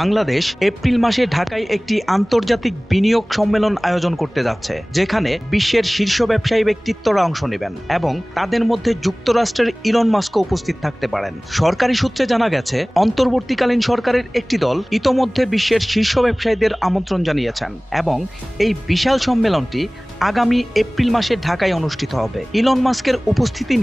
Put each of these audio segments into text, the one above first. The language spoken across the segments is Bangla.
বাংলাদেশ এপ্রিল মাসে ঢাকায় একটি আন্তর্জাতিক বিনিয়োগ সম্মেলন আয়োজন করতে যাচ্ছে, যেখানে বিশ্বের শীর্ষ ব্যবসায়ী ব্যক্তিত্বরা অংশ নেবেন এবং তাদের মধ্যে যুক্তরাষ্ট্রের ইলন মাস্ক উপস্থিত থাকতে পারেন। সরকারি সূত্রে জানা গেছে, অন্তর্বর্তীকালীন সরকারের একটি দল ইতোমধ্যে বিশ্বের শীর্ষ ব্যবসায়ীদের আমন্ত্রণ জানিয়েছেন এবং এই বিশাল সম্মেলনটি আগামী এপ্রিল মাসে ঢাকায় অনুষ্ঠিত হবে। ইলন মাস্কের উপস্থিতি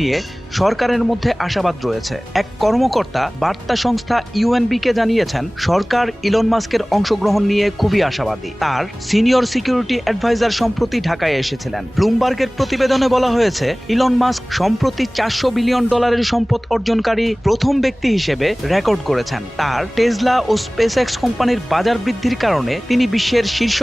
নিয়ে সরকারের মধ্যে আশাবাদ রয়েছে। এক কর্মকর্তা বার্তা সংস্থা ইউএনবিকে জানিয়েছেন, সরকার ইলন মাস্কের অংশগ্রহণ নিয়ে খুবই আশাবাদী। তার সিনিয়র সিকিউরিটি অ্যাডভাইজার সম্প্রতি ঢাকায় এসেছিলেন। ব্লুমবার্গের প্রতিবেদনে বলা হয়েছে, ইলন মাস্ক সম্প্রতি চারশো বিলিয়ন ডলারের সম্পদ অর্জনকারী প্রথম ব্যক্তি হিসেবে রেকর্ড করেছেন। তার টেসলা ও স্পেসএক্স কোম্পানির বাজার বৃদ্ধির কারণে তিনি বিশ্বের শীর্ষ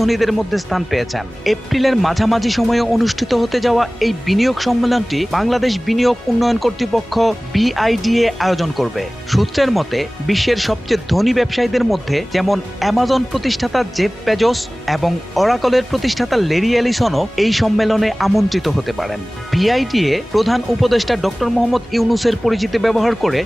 ধনীদের মধ্যে স্থান পেয়েছেন। এপ্রিলের মাঝামাঝি সময়ে অনুষ্ঠিত হতে যাওয়া এই বিনিয়োগ সম্মেলনটি বাংলাদেশ বিনিয়োগ উন্নয়ন কর্তৃপক্ষ বিআইডিএ আয়োজন করবে। সূত্রের মতে, বিশ্বের সবচেয়ে ধনী ব্যবসায়ীদের মধ্যে যেমন অ্যামাজন প্রতিষ্ঠাতা জেফ বেজোস এবং অরাকলের প্রতিষ্ঠাতা লেরি এলিসনও এই সম্মেলনে আমন্ত্রিত হতে পারেন। বিআইডিএ প্রধান উপদেষ্টা ডক্টর মোহাম্মদ ইউনুসের পরিচিতি ব্যবহার করে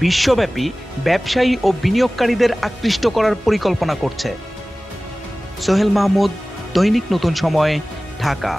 বিশ্বব্যাপী ব্যবসায়ী ও বিনিয়োগকারীদের আকৃষ্ট করার পরিকল্পনা করছে। সোহেল মাহমুদ, দৈনিক নতুন সময়, ঢাকা।